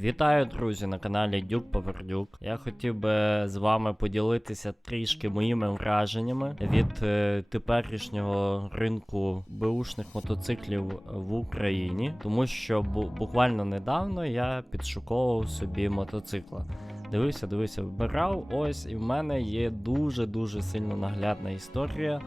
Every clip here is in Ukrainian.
Вітаю, друзі, на каналі Дюк Повердюк. Я хотів би з вами поділитися трішки моїми враженнями від е, теперішнього ринку беушних мотоциклів в Україні, тому що бу- буквально недавно я підшуковував собі мотоцикла. Дивився, дивився, вибирав. Ось і в мене є дуже дуже сильно наглядна історія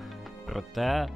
про те,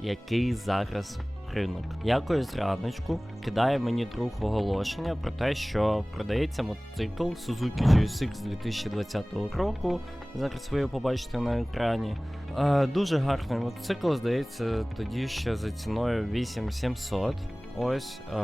який зараз ринок. Якось раночку кидає мені друг оголошення про те, що продається мотоцикл Suzuki GSX 2020 року. Зараз ви його побачите на екрані. Е, дуже гарний мотоцикл, здається, тоді ще за ціною 8700. Ось е,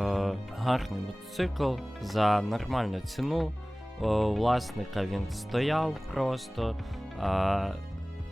гарний мотоцикл за нормальну ціну. У власника він стояв просто. Е,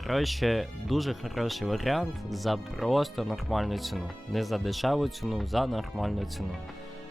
Коротше, дуже хороший варіант за просто нормальну ціну. Не за дешеву ціну, за нормальну ціну.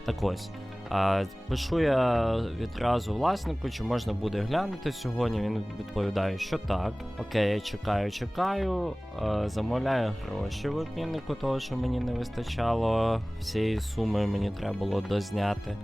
Так ось. А, пишу я відразу власнику, чи можна буде глянути сьогодні. Він відповідає, що так. Окей, я чекаю, чекаю. А, замовляю гроші в обміннику, того що мені не вистачало всієї суми, мені треба було дозняти.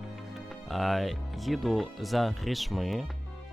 А, їду за грішми.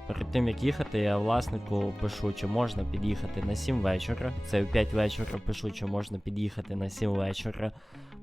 Перед тим як їхати, я власнику пишу, чи можна під'їхати на 7 вечора. Це в 5 вечора пишу, чи можна під'їхати на 7 вечора,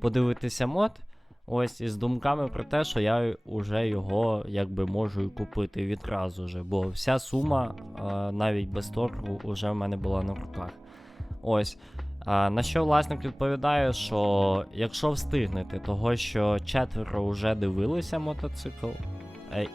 подивитися мод. Ось із думками про те, що я вже його якби можу і купити відразу же, бо вся сума, навіть без торгу, вже в мене була на руках. Ось. А, на що власник відповідає, що якщо встигнете, того що четверо вже дивилися мотоцикл,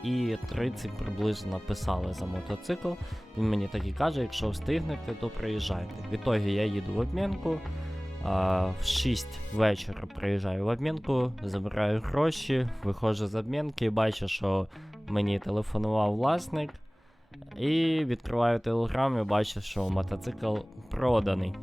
і 30 приблизно написали за мотоцикл. Він мені так і каже, якщо встигнете, то приїжджайте. В ітогі я їду в обмінку. В 6 вечора приїжджаю в обмінку, забираю гроші, виходжу з обмінки і бачу, що мені телефонував власник. І відкриваю телеграм і бачу, що мотоцикл проданий.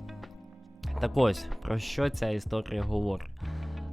Так ось, про що ця історія говорить?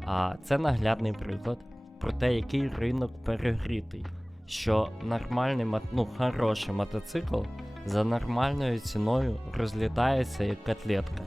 А, це наглядний приклад про те, який ринок перегрітий. Що нормальний ну, хороший мотоцикл за нормальною ціною розлітається як котлетка.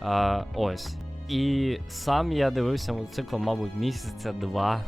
А, ось. І сам я дивився мотоцикл, мабуть, місяця два,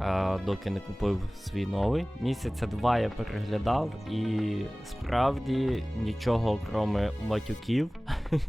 а, доки не купив свій новий. Місяця два я переглядав, і справді нічого, кроме матюків,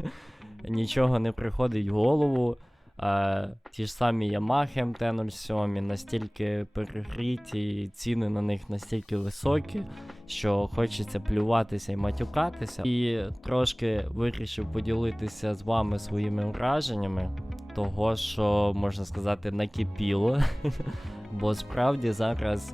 нічого не приходить в голову. Е, ті ж самі Yamaha MT-07 настільки перегріті, і ціни на них настільки високі, що хочеться плюватися і матюкатися. І трошки вирішив поділитися з вами своїми враженнями, того, що можна сказати, накипіло. Бо справді зараз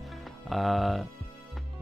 е,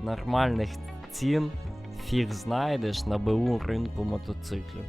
нормальних цін фіг знайдеш на БУ ринку мотоциклів.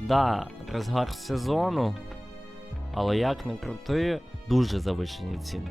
Да, розгар сезону. Але як не крути, дуже завищені ціни.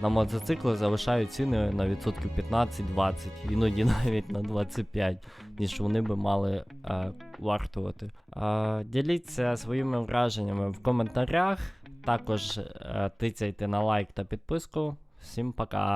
На мотоцикли завишають ціни на відсотків 15-20, іноді навіть на 25, ніж вони би мали е, вартувати. Е, діліться своїми враженнями в коментарях. Також е, тицяйте на лайк та підписку. Всім пока!